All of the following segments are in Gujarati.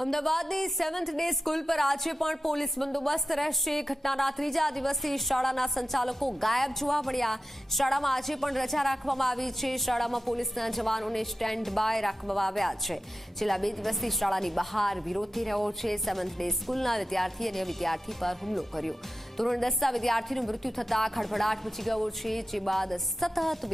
અમદાવાદની સેવન્થ ડે સ્કૂલ પર આજે પણ પોલીસ બંદોબસ્ત રહેશે. ઘટનાના ત્રીજા દિવસથી શાળાના સંચાલકો ગાયબ જોવા મળ્યા. શાળામાં આજે પણ રજા રાખવામાં આવી છે. શાળામાં પોલીસના જવાનોને સ્ટેન્ડ બાય રાખવામાં આવ્યા છે. છેલ્લા બે દિવસથી શાળાની બહાર વિરોધ થઈ રહ્યો છે. સેવન્થ ડે સ્કૂલના વિદ્યાર્થી અને વિદ્યાર્થી પર હુમલો કર્યો. ધોરણ દસના વિદ્યાર્થીનું મૃત્યુ થતાં ખળભળાટ મચી ગયો છે, જે બાદ સતત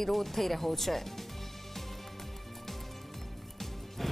વિરોધ થઈ રહ્યો છે.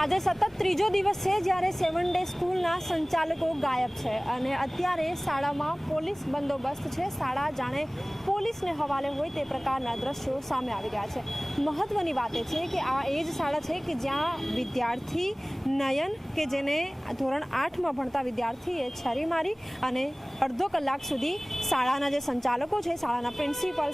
આજે સતત ત્રીજો દિવસ છે જ્યારે સેવન ડે સ્કૂલના સંચાલકો ગાયબ છે અને અત્યારે શાળામાં પોલીસ બંદોબસ્ત છે. શાળા જાણે પોલીસને હવાલે હોય તે પ્રકારના દ્રશ્યો સામે આવી રહ્યા છે. મહત્વની વાત એ છે કે આ એ જ શાળા છે કે જ્યાં વિદ્યાર્થી નયન કે જેને ધોરણ આઠમાં ભણતા વિદ્યાર્થીએ છરી મારી અને અડધો કલાક સુધી શાળાના જે સંચાલકો છે, શાળાના પ્રિન્સિપલ,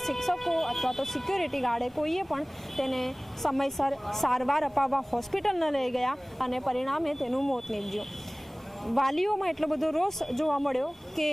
શિક્ષકો અથવા તો સિક્યોરિટી ગાર્ડે કોઈએ પણ તેને સમયસર સારવાર અપાવવા હોસ્પિટલ ન લઈ ગયા અને પરિણામે તેનું મોત નીપજ્યું. વાલીઓમાં એટલો બધો રોષ જોવા મળ્યો કે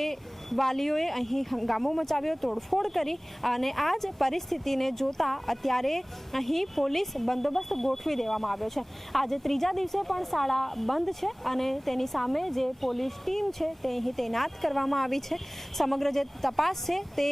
વાલીઓએ અહીં હંગામો મચાવ્યો તોડફોડ કરી અને આ જ પરિસ્થિતિને જોતા અત્યારે અહીં પોલીસ બંદોબસ્ત ગોઠવી દેવામાં આવ્યો છે. આજે ત્રીજા દિવસે પણ શાળા બંધ છે અને તેની સામે જે પોલીસ ટીમ છે તે અહીં તૈનાત કરવામાં આવી છે. સમગ્ર જે તપાસ છે તે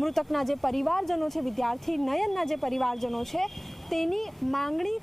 મૃતકના જે પરિવારજનો છે, વિદ્યાર્થી નયનના જે પરિવારજનો છે, તેની માંગણી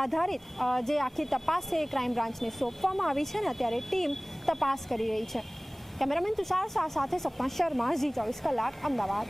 આધારિત જે આખી તપાસ છે એ ક્રાઇમ બ્રાન્ચને સોંપવામાં આવી છે ને અત્યારે ટીમ તપાસ કરી રહી છે. કેમેરામેન તુષાર શાહ સાથે સપના શર્મા ઝી ચોવીસ કલાક અમદાવાદ